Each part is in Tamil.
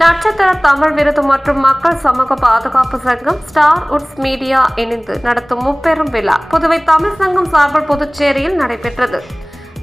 நட்சத்திர தமிழ் விருது மற்றும் மக்கள் சமூக பாதுகாப்பு சங்கம் ஸ்டார் உட்ஸ் மீடியா இணைந்து நடத்தும் முப்பெரும் விழா. புதுவை தமிழ் சங்கம் சார்பில் புதுச்சேரியில் நடைபெற்றது.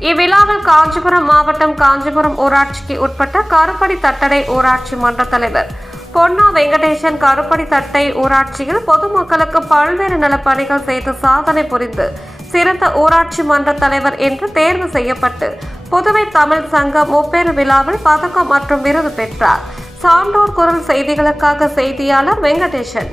இவ்விழாவில் காஞ்சிபுரம் மாவட்டம் காஞ்சிபுரம் ஊராட்சிக்கு உட்பட்ட கருப்படி தட்டடை ஊராட்சி மன்ற தலைவர் பொன்னா வெங்கடேசன் கருப்படி தட்டை ஊராட்சியில் பொதுமக்களுக்கு பல்வேறு நலப்பணிகள் செய்து சாதனை புரிந்து சிறந்த ஊராட்சி மன்ற தலைவர் என்று தேர்வு செய்யப்பட்டு புதுவை தமிழ் சங்கம் முப்பெரு விழாவில் பதக்கம் மற்றும் விருது பெற்றார். சான்றோர் குரல் செய்திகளுக்காக செய்தியாளர் வெங்கடேசன்.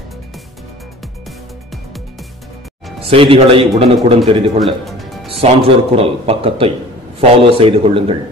செய்திகளை உடனுக்குடன் தெரிந்து கொள்ள சான்றோர் குரல் பக்கத்தை ஃபாலோ செய்து கொள்ளுங்கள்.